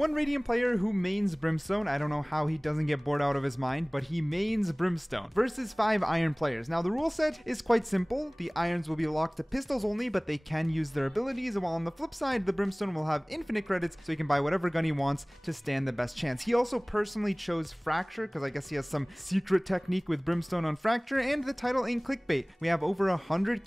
one Radiant player who mains Brimstone. I don't know how he doesn't get bored out of his mind, but he mains Brimstone versus five Iron players. Now, the rule set is quite simple. The Irons will be locked to pistols only, but they can use their abilities, while on the flip side, the Brimstone will have infinite credits, so he can buy whatever gun he wants to stand the best chance. He also personally chose Fracture, because I guess he has some secret technique with Brimstone on Fracture, and the title ain't clickbait. We have over a 100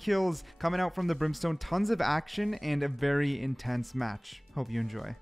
kills coming out from the Brimstone, tons of action, and a very intense match. Hope you enjoy.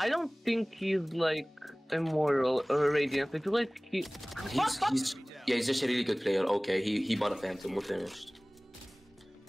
I don't think he's like immortal or radiant. I feel like he. He's, he's yeah, he's just a really good player. Okay, he he bought a phantom. We're finished.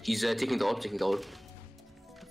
He's uh, taking the ult, taking the ult.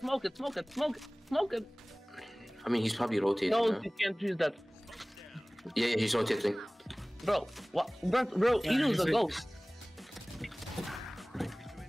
Smoke it, smoke it, smoke it, smoke it. I mean, he's probably rotating. No, now. you can't use that. Yeah, yeah, he's rotating. Bro, what? Bro, bro Yeah, Edo's a a- ghost.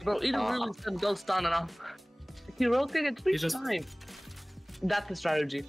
Bro, Edo Ah. really said ghost on and off. He rotated three He just- times. That's the strategy.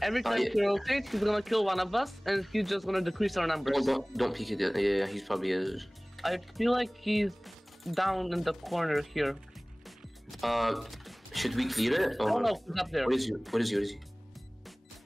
Every Ah, time yeah. he rotates, he's gonna kill one of us, and he's just gonna decrease our numbers. Oh, don't don't peek it. Yeah, yeah, he's probably is. I feel like he's down in the corner here. Uh, should we clear it? Or Oh no, he's up there. What is you? What is yours?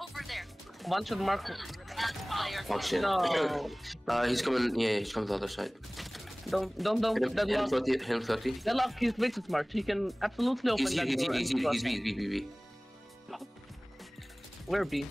Over there. One should mark. Last player. Oh shit. No, Uh, he's coming. Yeah, he's coming to the other side. don't, don't, don't. Hit him, hit him Deadlock, thirty. Hit him thirty. Deadlock, he's way too smart. He can absolutely open He's that he's door. he's and he's kill he's us. B B B B. Where B?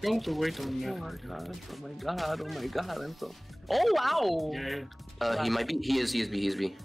Don't wait on me. Oh my that. god! Oh my god! Oh my god! I'm so. Oh wow! Yeah, yeah. Uh, he might be. He is. He is B. He is B.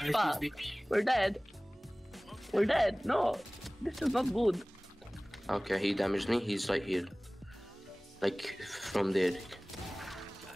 I Fuck. see. We're dead. We're dead. No, this is not good. Okay, he damaged me. He's right here. Like from there.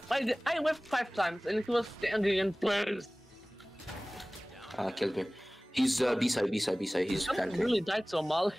I did, I whiffed five times and he was standing in place. Uh, killed me. He's uh, B side. B side. B side. He's I planting. really died so mal.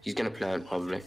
He's gonna plant probably.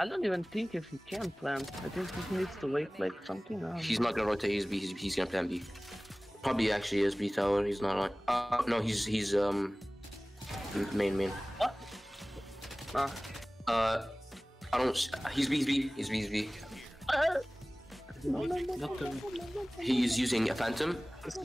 I don't even think if he can plant. I think he needs to wait like something else. He's not gonna rotate. He's B. He's, he's gonna plant B. Probably actually is B tower. He's not on. Uh, no, he's he's um main main. What? Ah. Uh, I don't. He's B. He's B. He's B. He's B. Uh, Not the He's using a phantom,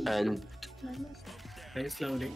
and very slowly.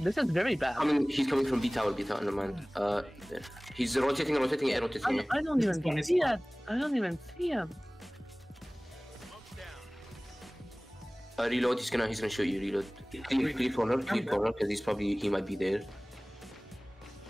This is very bad. coming. He's coming from B tower. B tower. Never mind. Uh, he's rotating, rotating, and rotating. I, I don't even is see fine. it. I don't even see him. Uh, reload. He's gonna. He's gonna shoot you. Reload. Clear, clear corner. Clear corner. Because he's probably. He might be there.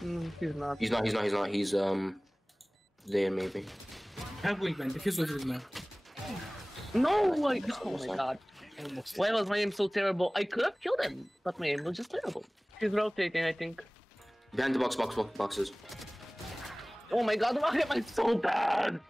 Mm, he's not. He's not. He's not. He's not. He's um. There maybe. Have wingman. Defuse with wingman. No way! Oh my god. Almost. Why was my aim so terrible? I could have killed him, but my aim was just terrible. He's rotating, I think. Behind the box. Box. Box. Boxes. Oh my god, why am I so bad?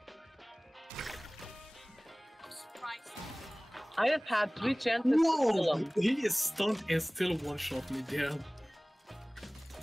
I have had three chances Whoa! him. He is stunned and still one shot me. Damn.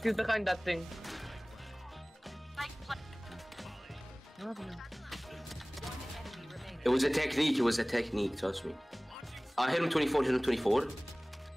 He's behind that thing. It was a technique. It was a technique. Trust me. I hit him 24. Hit him 24.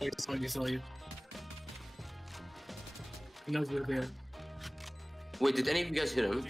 I saw you. Saw you. He knows we're there. Wait, did any of you guys hit him?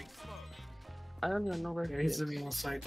I don't even know where Yeah, he he's is. zooming on side.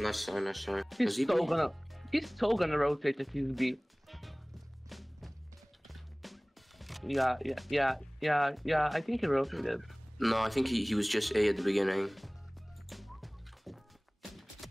Nice try. Nice try. He's Was he so B? gonna. He's so gonna rotate if he's B. Yeah, yeah, yeah, yeah, yeah. I think he rotated. No, I think he, he was just A at the beginning.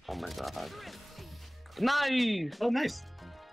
Oh my god. Nice! Oh, nice.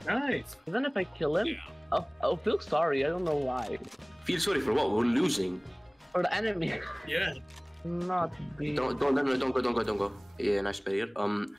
Nice. Even if I kill him, I'll, I'll feel sorry. I don't know why. Feel sorry for what? We're losing. For the enemy. Yeah. Not B. Don't don't no, no, don't go don't go don't go. Yeah, nice barrier. Um.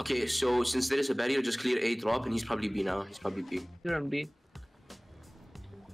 Okay, so since there is a barrier, just clear A drop, and he's probably B now. He's probably B. You're in B.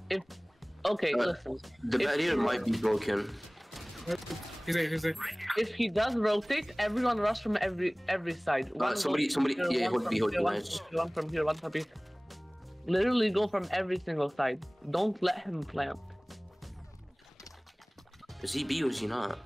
If okay, Uh, listen. The If barrier you- might be broken. He's there. He's there. If he does rotate, everyone rush from every every side. One somebody- somebody- here, yeah, hold from B, hold here, B, one from here, One from here, one from here. Literally go from every single side. Don't let him plant. Is he B or is he not?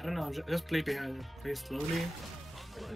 I don't know. Just play behind him. Play slowly.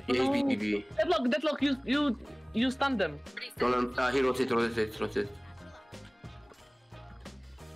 Yeah, he's B B B. Deadlock, deadlock, you you you stun them. Don't let him, uh, he rotate, rotate, rotate.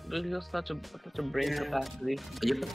Really, you're such a such a brain Yeah. capacity. Yep.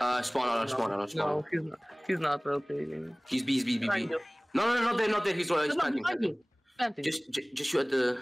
Uh, spawn out, spawn out, spawn. No, he's not. He's not rotating. He's B, he's B, B, Behind B. No, no, no, not there, not there. He's, uh, he's planting. planting. Planting. Just, just, just shoot at the.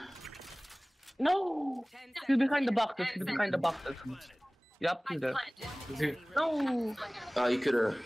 No! He's behind the boxes. He's behind the boxes. Yup, he's there. He's. No, Uh, you could have.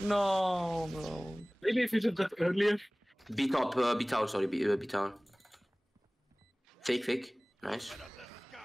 no, bro. Maybe if you did that earlier. B top, uh, B tower, sorry, B, uh, B tower. Fake, fake. Nice.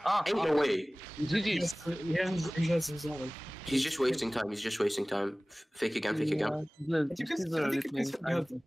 Ah, Ain't no way. GG. has, he has, he has his own. He's just wasting time. He's just wasting time. Fake again, fake again. Yeah, But you this can, is I a think you can little still time. have them.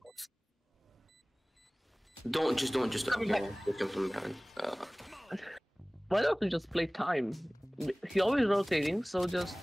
Don't, just don't, just don't. Just come from behind. Uh, Why don't we just play time? He always rotating, so just.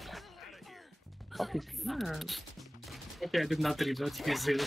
Oh, he's here. Okay, I did not read that. He's zero.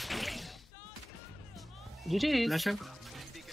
GG.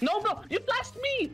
No, bro, you flashed me.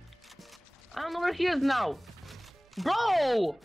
I don't know where he is now, bro.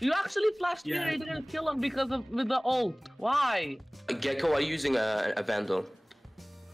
You actually flashed me Yeah. and I didn't kill him because of with the ult. Why? Gekko, are you using a, a Vandal?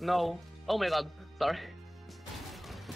No. Oh my god. Sorry.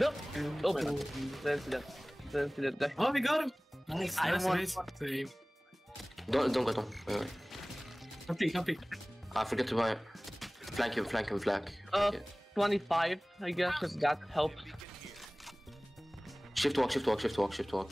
No. And- Oh my god. Didn't see that. Didn't see that. Oh, we got him. Nice, I nice, want- nice. Save. Don't, don't go down. Uh, Come peek, come peek. I forget to buy it. Flank him, flank him, flank. Uh, 25, I guess, if that helps. Shift walk, shift walk, shift walk, shift walk.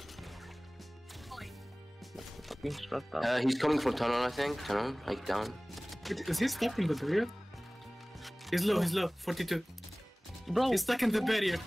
Fucking stressed out. Uh, he's coming from tunnel, I think. Tunnel, like down. Wait, Is he stuck in the barrier? He's low, he's low. 42. Bro, He's stuck in the barrier.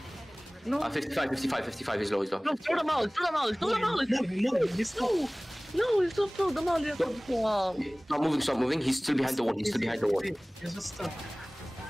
no. Uh, 55, 55, 55. He's low, he's low. No, throw the molly, throw the molly, throw the molly. More, more, he's stuck. No, no, he's still throw the molly. Wow. Stop moving, stop moving. He's still behind the wall. He's still behind the wall. He's just stuck.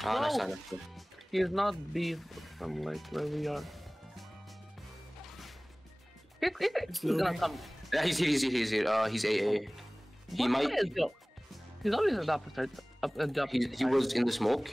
Ah, nice, No. nice, nice. He's not B from like where we are. He's, he's, he's gonna come. Yeah, he's here, he's here, he's here. Uh, he's AA. He What might. is yo? He's always at the opposite. Up at the He, opposite he side. was in the smoke.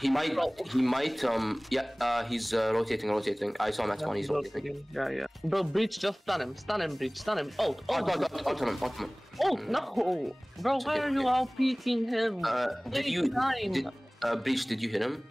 He might. Bro. He might. Um. Yeah. Uh. He's uh, rotating, rotating. I saw him at Yeah, one. He's he's rotating. rotating. Yeah, yeah. Bro, breach, just stun him, stun him, breach, stun him. Oh, Oh, oh, God, God, Ultimate, Ultimate. oh, no, bro, It's why okay, are you okay. all peeking him? Uh, did Take you? time. Did, uh, Breach, did you hit him?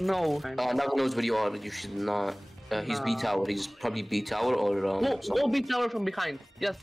no. Uh, now he knows where you are. You should not. Uh, he's B tower. He's probably B tower or um. Go, some- go B tower from behind. Yes,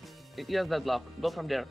yes, deadlock. Go from there.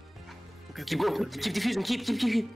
Okay, Keep going. Keep defusing. Keep, keep, keep. keep.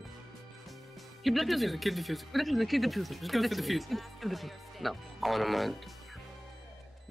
Keep Keep defusing. defusing, keep defusing. Keep defusing. Keep defusing. Just Keep go for the defusing. fuse. Keep defusing. No, Oh no, man.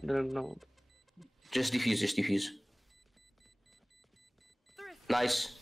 no. Just defuse. Just defuse. Nice.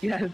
Yes.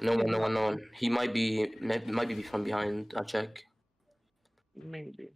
No one. No one. No one. He might be. Might, might be from behind. I'll check. Maybe.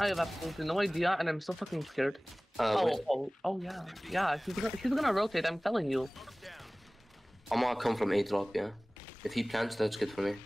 I have absolutely no idea, and I'm so fucking scared. Uh, Oh, wait. oh, oh, yeah, yeah. He's gonna, he's gonna rotate. I'm telling you. I'm gonna come from A drop. Yeah. If he plants, that's good for me.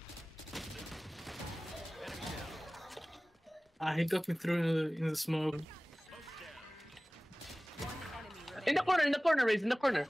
Ah, he got me through in the, smoke. In the corner, in the corner, Raze, in the corner.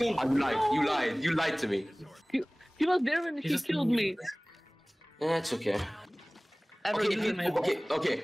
I lied. You lied. You lied to me. He, he was there when he, just killed me. Yeah, it's okay. Ever Okay, use he- okay, okay.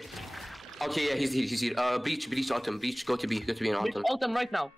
Okay, yeah, he's here, he's here. Uh, breach, breach, autumn, breach, go to B, go to B in Breach autumn. ult right now.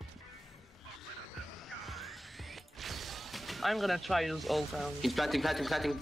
I'm gonna try use ult. Um... He's planting, planting, planting.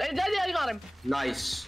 Hey, Daddy, I got him. Nice.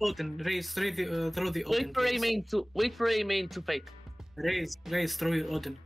Odin, Raze, throw the, uh, throw the Odin. Wait for A main to wait for A main to fake. Raze, Raze, throw your Odin.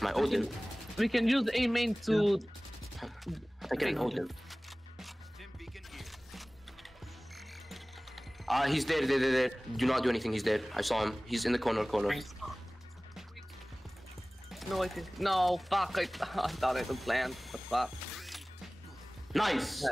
My Odin. We can use A main to. I'm getting Odin. Ah, he's there, there, there, there. Do not do anything, he's there. I saw him. He's in the corner, corner. Nice. No, I think no. Fuck! I, I thought I had planned. But fuck. Nice!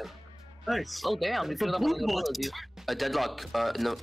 Nice. Oh damn! It's a gonna blue A deadlock. Uh, no.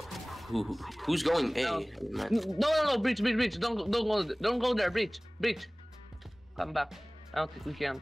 Who, who, who's going A? No. Man. No, no, no! Breach, breach, breach! Don't, don't go, don't go there! Breach, breach! Come back. I don't think we can.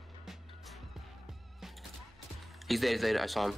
He's there, he's there. I saw him.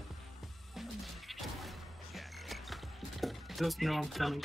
Just know I'm coming.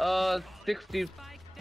Uh, 60.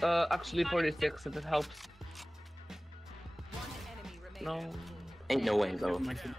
Uh, actually 46 if it helps. No. Ain't no way, bro. My God.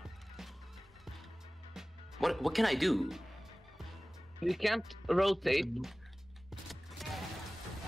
What, what can I do? We can't rotate.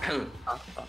oh, fuck.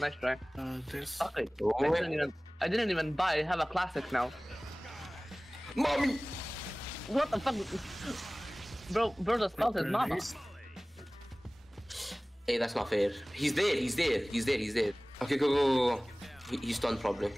Nice try. Uh, this. Fuck it. I didn't even. I didn't even buy. I have a classic now. Mommy! What the fuck? Bro, bro, the spell is mama. Hey, that's not fair. He's there, he's there, he's there, he's there. Okay, go, go, go, go. He, he's stunned probably.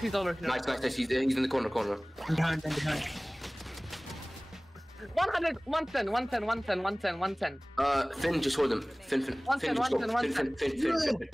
He's over here. Nice, nice, nice. He's, there. he's in the corner, corner. I'm behind, I'm behind. 100, 110, 110, 110, 110, 110. Uh, Finn, just hold him. Finn, Finn, One Finn, ten, just one go. Finn, Finn, Finn, Finn, Finn, Finn.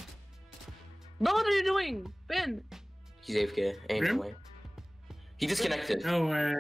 Bro, what are you doing? Ben. He's AFK. Ain't no way. He disconnected. No way.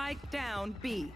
Spike down B.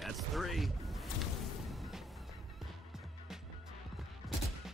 That's three.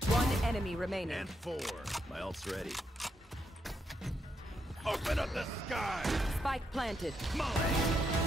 One enemy remaining. And four. My ult's ready. Open up the sky! Spike planted. Molly!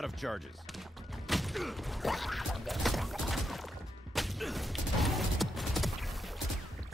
Out of charges.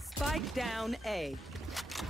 Spike down A.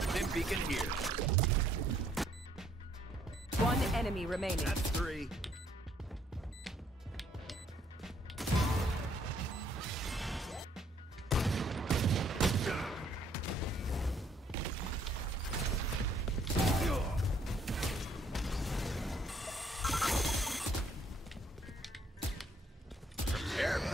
Stim beacon here. One enemy remaining. That's three.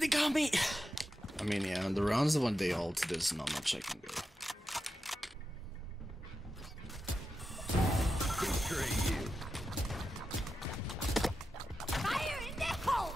They got me! I mean, yeah, the rounds the one they ult, there's not much I can do. Betray you. Fire in the hole!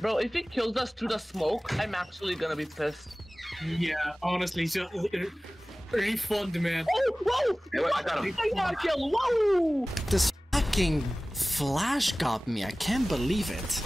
Bro, if he kills us through the smoke, I'm actually gonna be pissed. Yeah, honestly, so uh, uh, refund, man. Oh, whoa! Hey, wait, I got him. I got kill! Whoa! This fucking flash got me, I can't believe it.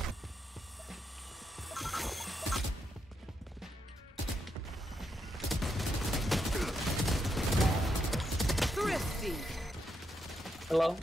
Hello?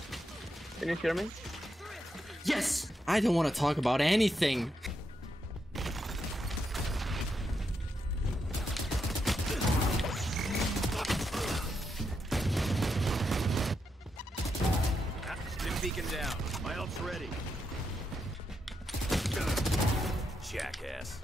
Can you hear me? Yes! I don't want to talk about anything. Jackass.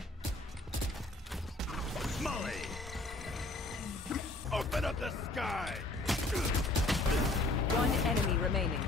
Molly! Open up the sky! One enemy remaining.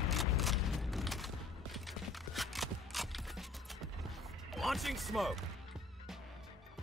Launching smoke.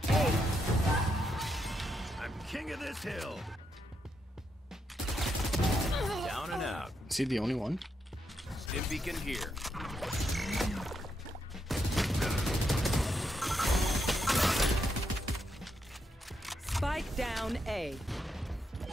A. I'm king of this hill. Down and out. Is he the only one? Stim beacon here. Spike down A.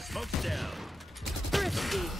Smoke's down. Thrifty.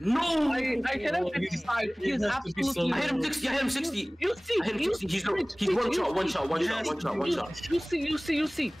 No! I, I hit him Oh, he's- 55. he He's has so absolutely. I hit him 60. I hit him 60. You see, I hit him you 60. He's, no, see, he's one shot, one shot, one shot, one shot, one shot. You see, you see, you see.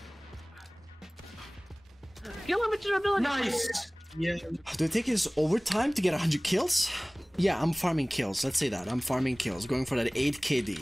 Kill him with your ability. Nice! Yeah. Do you think it's overtime to get 100 kills? Yeah, I'm farming kills. Let's say that. I'm farming kills. Going for that 8 KD.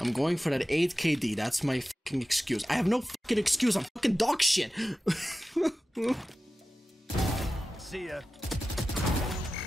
I'm going for that 8 KD. That's my fucking excuse. I have no fucking excuse. I'm fucking dog shit. See ya.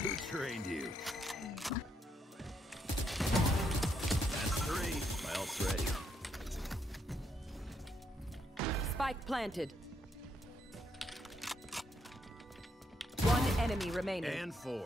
Who trained you? That's three. My ult's ready. Spike planted. One enemy remaining. And four.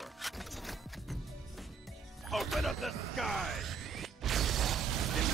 Open up the sky!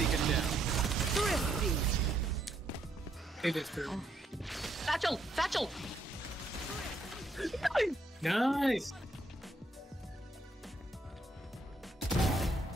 Stim beacon down. Thrifty. It is true. Satchel, satchel. Nice.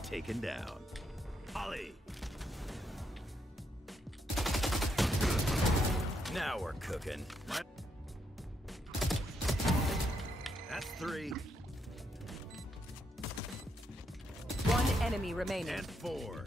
Taken down. Ollie! Now we're cooking. That's three. One enemy remaining. And four.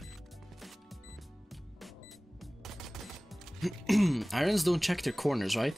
Irons don't check their corners, right?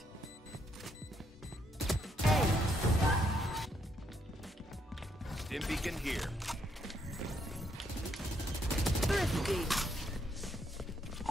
Stim beacon here.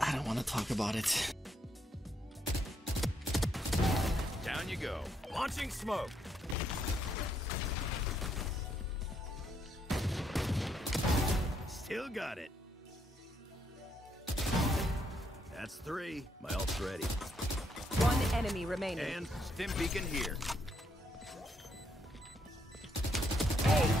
I don't want to talk about it. Down you go. Launching smoke. Still got it. That's three. My ult's ready. One enemy remaining. And stim beacon here.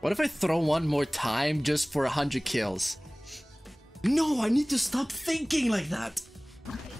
What if I throw one more time just for 100 kills? No, I need to stop thinking like that.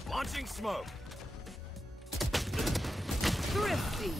Launching smoke. Thrifty.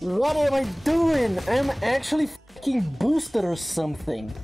What am I doing? I'm actually fucking boosted or something.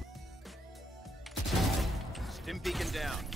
Stim beacon down.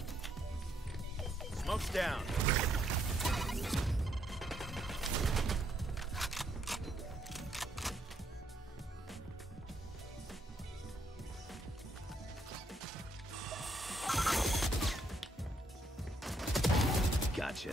Smoke's down. Gotcha.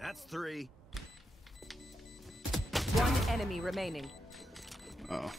That's three. One enemy remaining. Oh.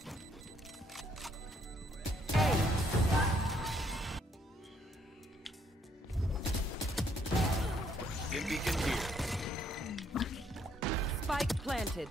Spike planted.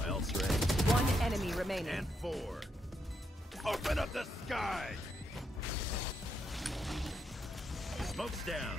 My ult's. One enemy remaining. And four. Open up the sky! Smoke's down.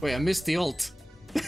Wait, I missed the ult.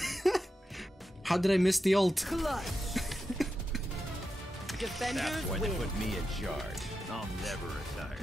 How did I miss the ult? Clutch. Defenders That's when win. they put me in charge. I'll never retire.